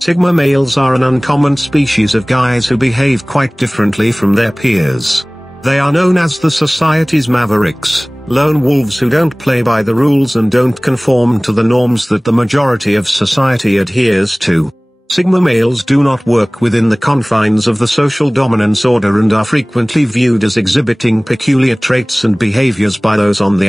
Sigma males are an uncommon species of guys who behave quite differently from their peers. They are known as the society's mavericks, lone wolves who don't play by the rules and don't conform to the norms that the majority of society adheres to. Sigma males do not work within the confines of the social dominance order and are frequently viewed as exhibiting peculiar traits and behaviors by those on the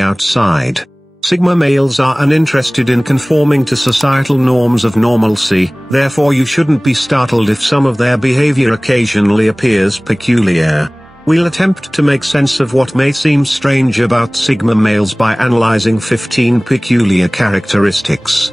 outside. Sigma males are uninterested in conforming to societal norms of normalcy, therefore you shouldn't be startled if some of their behavior occasionally appears peculiar. We'll attempt to make sense of what may seem strange about Sigma males by analyzing 15 peculiar characteristics.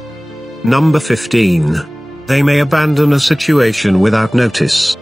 Number 15. They may abandon a situation without notice.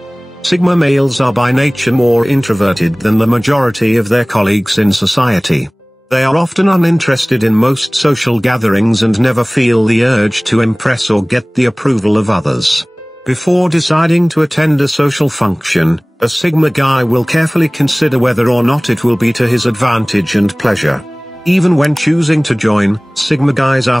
Sigma males are by nature more introverted than the majority of their colleagues in society. They are often uninterested in most social gatherings and never feel the urge to impress or get the approval of others. Before deciding to attend a social function, a Sigma guy will carefully consider whether or not it will be to his advantage and pleasure. Even when choosing to join, Sigma guys are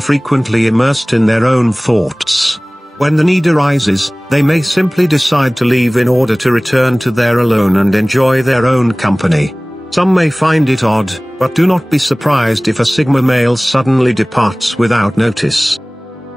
frequently immersed in their own thoughts. When the need arises, they may simply decide to leave in order to return to their alone and enjoy their own company. Some may find it odd, but do not be surprised if a Sigma male suddenly departs without notice.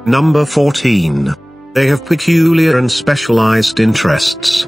Number 14. They have peculiar and specialized interests.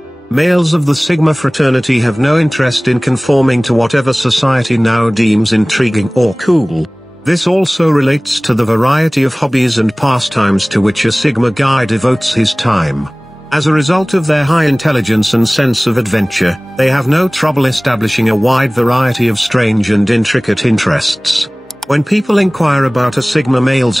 Males of the Sigma fraternity have no interest in conforming to whatever society now deems intriguing or cool. This also relates to the variety of hobbies and pastimes to which a Sigma guy devotes his time. As a result of their high intelligence and sense of adventure, they have no trouble establishing a wide variety of strange and intricate interests. When people inquire about a Sigma male's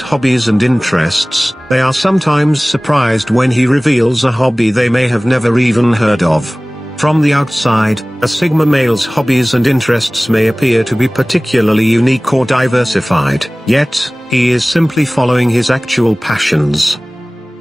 hobbies and interests, they are sometimes surprised when he reveals a hobby they may have never even heard of. From the outside, a Sigma male's hobbies and interests may appear to be particularly unique or diversified, yet, he is simply following his actual passions.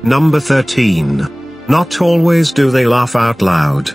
Number 13. Not always do they laugh out loud.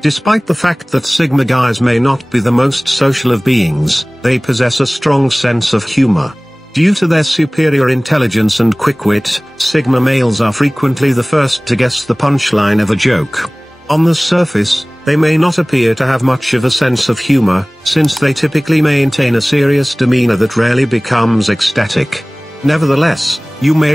Despite the fact that Sigma guys may not be the most social of beings, they possess a strong sense of humor. Due to their superior intelligence and quick wit, Sigma males are frequently the first to guess the punchline of a joke. On the surface, they may not appear to have much of a sense of humor, since they typically maintain a serious demeanor that rarely becomes ecstatic. Nevertheless, you may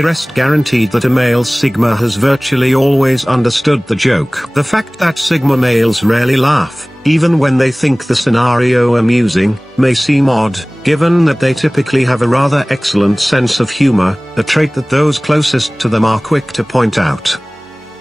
rest guaranteed that a male Sigma has virtually always understood the joke. The fact that Sigma males rarely laugh, even when they think the scenario amusing, may seem odd, given that they typically have a rather excellent sense of humor, a trait that those closest to them are quick to point out.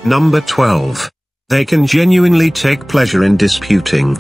Number 12. They can genuinely take pleasure in disputing.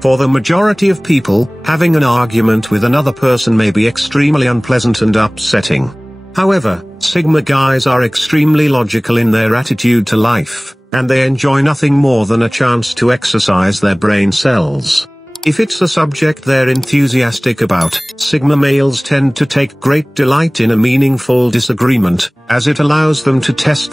For the majority of people, having an argument with another person may be extremely unpleasant and upsetting. However, Sigma guys are extremely logical in their attitude to life, and they enjoy nothing more than a chance to exercise their brain cells. If it's a subject they're enthusiastic about, Sigma males tend to take great delight in a meaningful disagreement, as it allows them to test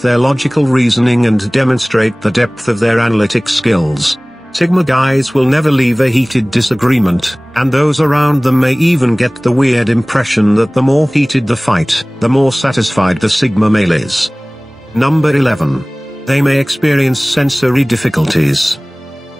their logical reasoning and demonstrate the depth of their analytic skills. Sigma guys will never leave a heated disagreement, and those around them may even get the weird impression that the more heated the fight, the more satisfied the Sigma male is. Number 11. They may experience sensory difficulties.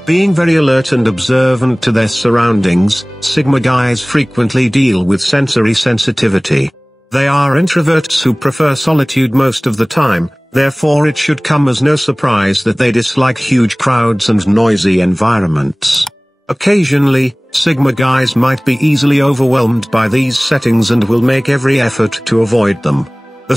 Being very alert and observant to their surroundings, Sigma guys frequently deal with sensory sensitivity. They are introverts who prefer solitude most of the time, therefore it should come as no surprise that they dislike huge crowds and noisy environments. Occasionally, Sigma guys might be easily overwhelmed by these settings and will make every effort to avoid them. The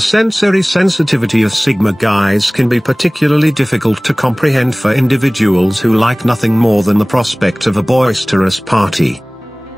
sensory sensitivity of Sigma guys can be particularly difficult to comprehend for individuals who like nothing more than the prospect of a boisterous party.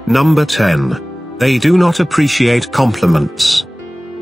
Number 10. They do not appreciate compliments.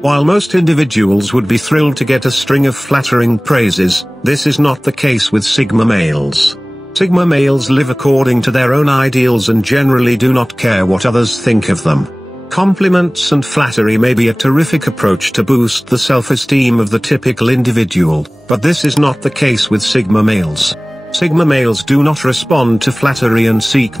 While most individuals would be thrilled to get a string of flattering praises, this is not the case with Sigma males. Sigma males live according to their own ideals and generally do not care what others think of them. Compliments and flattery may be a terrific approach to boost the self-esteem of the typical individual, but this is not the case with Sigma males. Sigma males do not respond to flattery and seek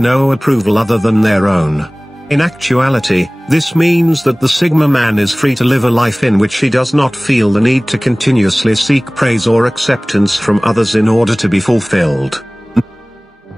no approval other than their own. In actuality, this means that the Sigma man is free to live a life in which he does not feel the need to continuously seek praise or acceptance from others in order to be fulfilled.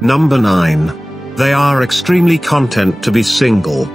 Number 9. They are extremely content to be single.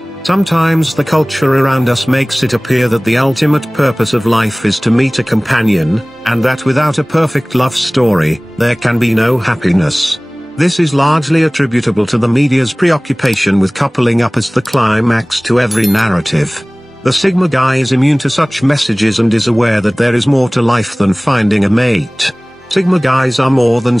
Sometimes the culture around us makes it appear that the ultimate purpose of life is to meet a companion, and that without a perfect love story, there can be no happiness. This is largely attributable to the media's preoccupation with coupling up as the climax to every narrative. The Sigma guy is immune to such messages and is aware that there is more to life than finding a mate. Sigma guys are more than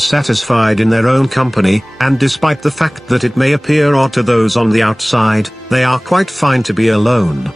satisfied in their own company, and despite the fact that it may appear odd to those on the outside, they are quite fine to be alone.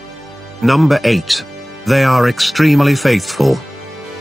Number 8. They are extremely faithful.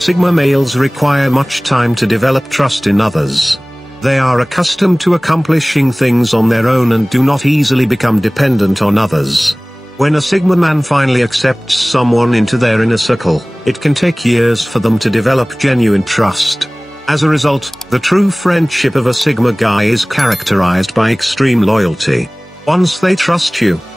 Sigma males require much time to develop trust in others. They are accustomed to accomplishing things on their own and do not easily become dependent on others. When a Sigma man finally accepts someone into their inner circle, it can take years for them to develop genuine trust. As a result, the true friendship of a Sigma guy is characterized by extreme loyalty. Once they trust you,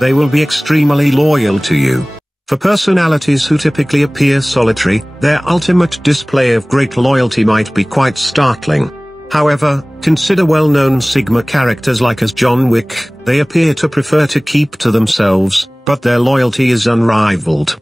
they will be extremely loyal to you. For personalities who typically appear solitary, their ultimate display of great loyalty might be quite startling. However, consider well-known Sigma characters like as John Wick, they appear to prefer to keep to themselves, but their loyalty is unrivaled.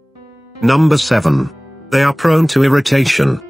Number 7. They are prone to irritation.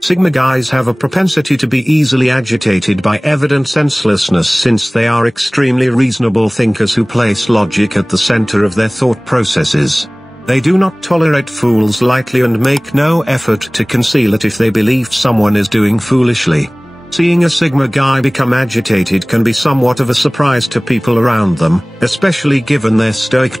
Sigma guys have a propensity to be easily agitated by evident senselessness since they are extremely reasonable thinkers who place logic at the center of their thought processes. They do not tolerate fools lightly and make no effort to conceal it if they believe someone is doing foolishly. Seeing a Sigma guy become agitated can be somewhat of a surprise to people around them, especially given their stoic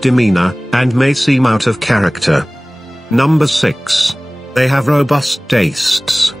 demeanor, and may seem out of character. Number 6. They have robust tastes.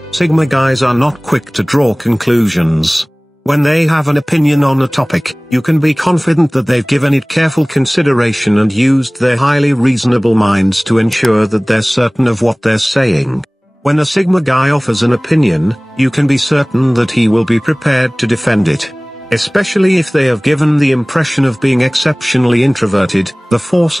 Sigma guys are not quick to draw conclusions. When they have an opinion on a topic, you can be confident that they've given it careful consideration and used their highly reasonable minds to ensure that they're certain of what they're saying. When a Sigma guy offers an opinion, you can be certain that he will be prepared to defend it. Especially if they have given the impression of being exceptionally introverted, the force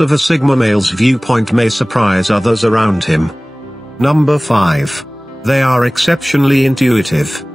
of a Sigma male's viewpoint may surprise others around him. Number 5. They are exceptionally intuitive.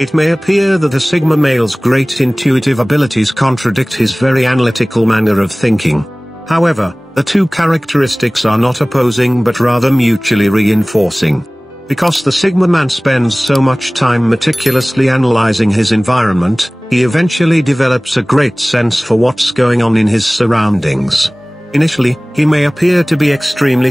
It may appear that a Sigma male's great intuitive abilities contradict his very analytical manner of thinking. However, the two characteristics are not opposing but rather mutually reinforcing. Because the Sigma man spends so much time meticulously analyzing his environment, he eventually develops a great sense for what's going on in his surroundings. Initially, he may appear to be extremely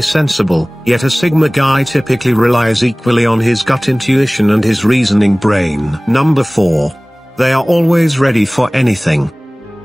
sensible, yet a Sigma guy typically relies equally on his gut intuition and his reasoning brain. Number 4. They are always ready for anything.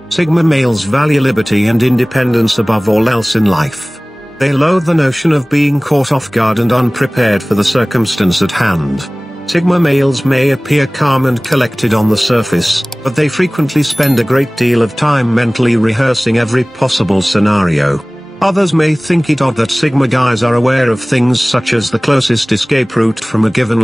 Sigma males value liberty and independence above all else in life. They loathe the notion of being caught off guard and unprepared for the circumstance at hand. Sigma males may appear calm and collected on the surface, but they frequently spend a great deal of time mentally rehearsing every possible scenario. Others may think it odd that Sigma guys are aware of things such as the closest escape route from a given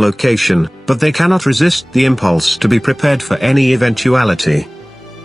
location, but they cannot resist the impulse to be prepared for any eventuality.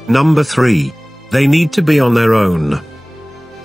Number 3. They need to be on their own.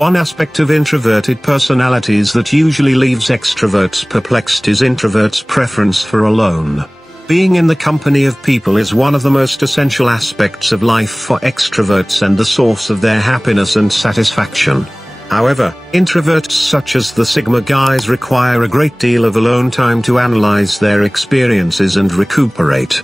One aspect of introverted personalities that usually leaves extroverts perplexed is introverts' preference for alone. Being in the company of people is one of the most essential aspects of life for extroverts and the source of their happiness and satisfaction. However, introverts such as the Sigma guys require a great deal of alone time to analyze their experiences and recuperate.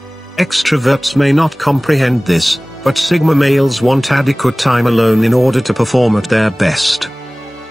Extroverts may not comprehend this, but Sigma males want adequate time alone in order to perform at their best.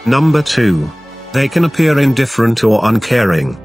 Number 2. They can appear indifferent or uncaring.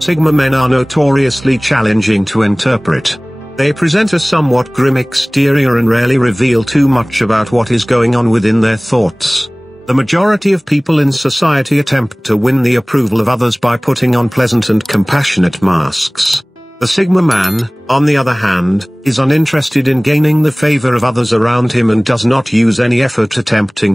Sigma men are notoriously challenging to interpret. They present a somewhat grim exterior and rarely reveal too much about what is going on within their thoughts. The majority of people in society attempt to win the approval of others by putting on pleasant and compassionate masks. The Sigma man, on the other hand, is uninterested in gaining the favor of others around him and does not use any effort attempting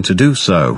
to do so.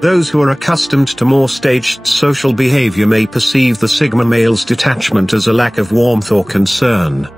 Those who are accustomed to more staged social behavior may perceive the Sigma male's detachment as a lack of warmth or concern.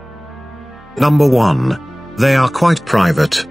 Number 1. They are quite private.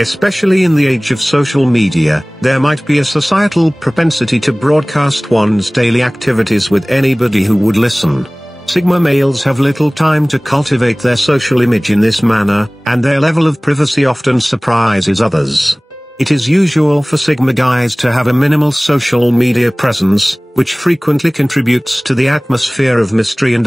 Especially in the age of social media, there might be a societal propensity to broadcast one's daily activities with anybody who would listen. Sigma males have little time to cultivate their social image in this manner, and their level of privacy often surprises others. It is usual for Sigma guys to have a minimal social media presence, which frequently contributes to the atmosphere of mystery and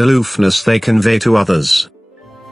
aloofness they convey to others.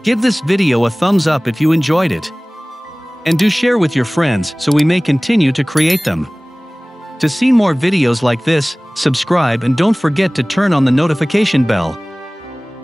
Give this video a thumbs up if you enjoyed it. And do share with your friends so we may continue to create them. To see more videos like this, subscribe and don't forget to turn on the notification bell.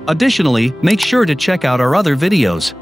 Additionally, make sure to check out our other videos.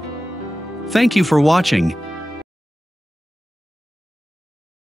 Thank you for watching.